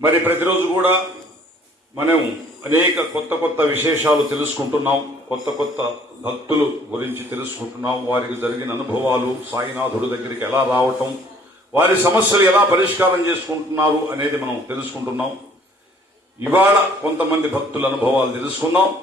మరి ప్రతిరోజు కూడా మనం అనేక కొత్త కొత్త విశేషాలు తెలుసుకుంటున్నాం కొత్త కొత్త భక్తులు గురించి తెలుసుకుంటున్నాం వారికి జరిగిన అనుభవాలు సాయినాథుడి దగ్గరికి ఎలా రావటం వారి సమస్యలు ఎలా పరిష్కారం చేసుకుంటున్నారు అనేది మనం తెలుసుకుంటున్నాం. ఇవాళ కొంతమంది భక్తుల అనుభవాలు తెలుసుకుందాం.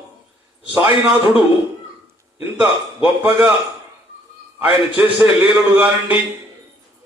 సాయినాథుడు ఇంత గొప్పగా ఆయన చేసే లీలలు కానివ్వండి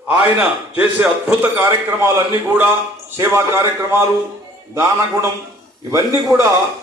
ఆయన చేసే అద్భుత కార్యక్రమాలన్నీ కూడా సేవా కార్యక్రమాలు దానగుణం ఇవన్నీ కూడా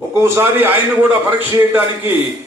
ఒక్కోసారి ఆయన కూడా పరీక్ష చేయడానికి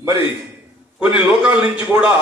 మరి కొన్ని లోకాల నుంచి కూడా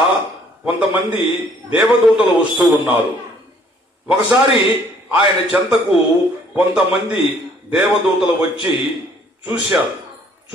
కొంతమంది దేవదూతలు వస్తూ ఉన్నారు. ఒకసారి ఆయన చెంతకు కొంతమంది దేవదూతలు వచ్చి చూశారు.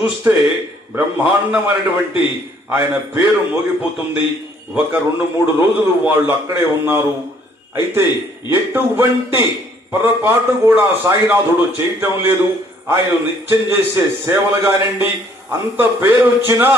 చూస్తే బ్రహ్మాండమైనటువంటి ఆయన పేరు మోగిపోతుంది. ఒక రెండు మూడు రోజులు వాళ్ళు అక్కడే ఉన్నారు. అయితే ఎటువంటి పొరపాటు కూడా సాయినాథుడు చేయటం లేదు. ఆయన నిత్యం చేసే సేవలు కానివ్వండి అంత పేరు వచ్చినా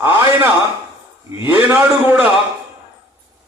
ఆయన ఏనాడు కూడా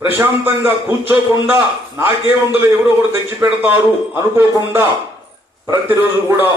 ప్రశాంతంగా కూర్చోకుండా నాకేముందులో ఎవరో ఒకరు తెచ్చి పెడతారు అనుకోకుండా ప్రతిరోజు కూడా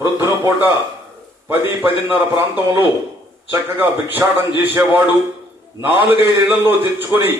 ప్రొద్దున పూట పది పదిన్నర ప్రాంతంలో చక్కగా భిక్షాటం చేసేవాడు. నాలుగైదేళ్ళలో తెచ్చుకొని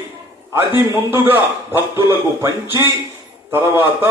అది ముందుగా భక్తులకు పంచి తర్వాత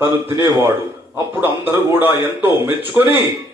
తను తినేవాడు. అప్పుడు అందరూ కూడా ఎంతో మెచ్చుకొని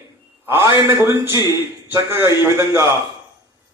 ఆయన గురించి చక్కగా ఈ విధంగా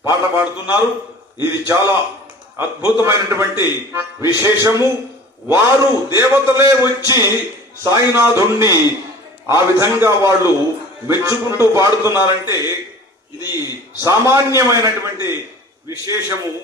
పాట పాడుతున్నారు. ఇది చాలా అద్భుతమైనటువంటి విశేషము. వారు దేవతలే వచ్చి సాయినాథుణ్ణి ఆ విధంగా వాళ్ళు మెచ్చుకుంటూ పాడుతున్నారంటే ఇది సామాన్యమైనటువంటి విశేషము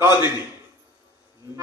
కాదు ఇది. సాయి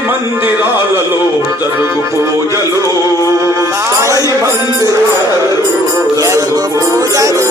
మందిరాలలో జరుగు పూజలు. సాయి మందిరాలలో జరుగు పూజలు.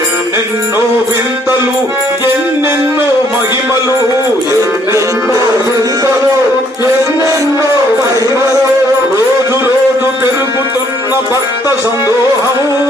ఎన్నెన్నో వింతలు ఎన్నెన్నో మహిమలు. ఎన్నెన్నో వింతలు ఎన్నెన్నో మహిమలు. రోజు రోజు పెరుగుతున్న భక్త సందోహము.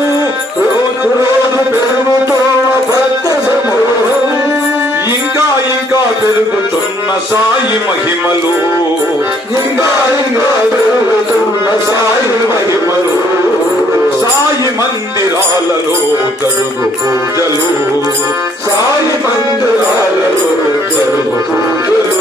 సాయి మహిమలు. ఇంకా ఇంకా పెరుగుతున్న సాయి మహిమలు సాయి మందిరాలలో జరుగు పూజలు. సాయి మందిరాలలో జరుగు పూజలు.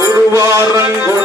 గురువారం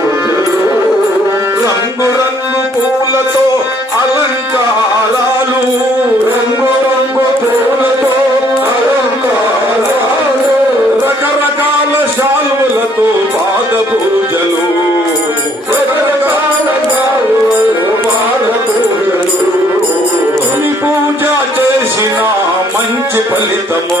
మంచి ఫలితము.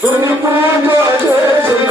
తుని పూజ చేసిన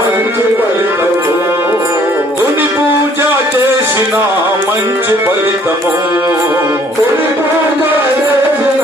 మంచి ఫలితము. తొలి పూజ చేసిన మంచి ఫలితము. తొలి పూజ చేసిన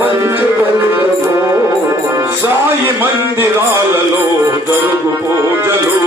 మంచి ఫలితము. సాయి మందిరాలలో జరుగు పూజలు.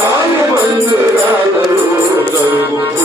సాయి మందిరాలలో జరుగు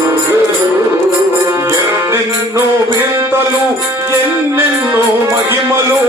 వింతలు ఎన్నెన్నో మహిమలు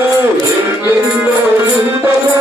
ఎన్నెన్నో వింతలు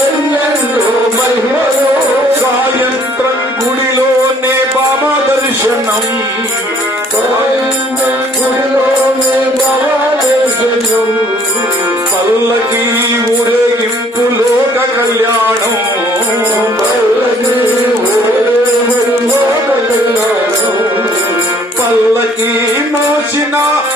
ఎన్నెన్నో మహిమలు. సాయంత్రం గుడిలోనే బాబా దర్శనం.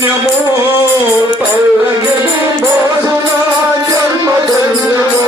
జన్మధన్యము పల్లకి మోసిన జన్మధన్యము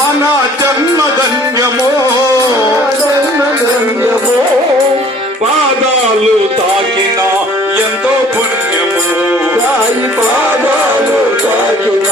మన జన్మధన్యము జన్మధన్యము పాదాలు తాకిన ఎంతో పుణ్యము. పాదాలు తాకిన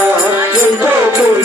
ఎంతో పుణ్యము.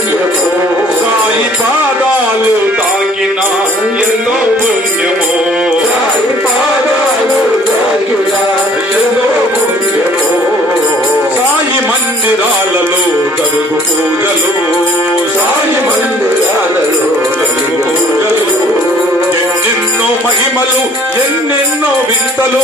మహిమలు ఎన్నెన్నో వింతలు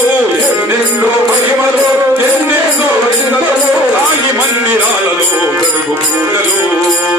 ఎన్నెన్నో మహిమలు ఎన్నెన్నో వింతలు. సాయి మందిరాలలో జరుగు పూజలు.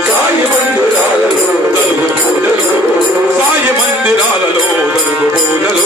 సాయి మందిరాలలో జరుగు పూజలు. సాయి మందిరాలలో జరుగు పూజలు.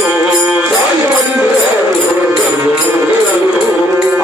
సాయి మందిరాలలో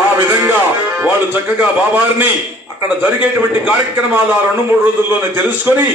ఆ విధంగా వాళ్ళు చక్కగా బాబారిని అక్కడ జరిగేటువంటి కార్యక్రమాలు ఆ రెండు మూడు రోజుల్లోనే తెలుసుకొని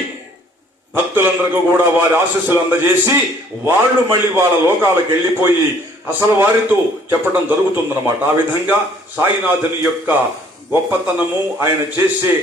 భక్తులందరికీ కూడా వారి ఆశీస్సులు అందజేసి వాళ్ళు మళ్ళీ వాళ్ళ లోకాలకు వెళ్ళిపోయి అసలు వారితో చెప్పడం జరుగుతుందన్నమాట. ఆ విధంగా సాయినాథుని యొక్క గొప్పతనము ఆయన చేసే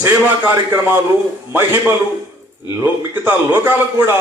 సేవా కార్యక్రమాలు మహిమలు లో మిగతా లోకాలకు కూడా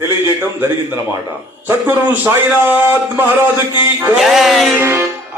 తెలియజేయడం జరిగిందనమాట సద్గురు సాయినాథ్ మహారాజుకి.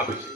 అభిషేక్.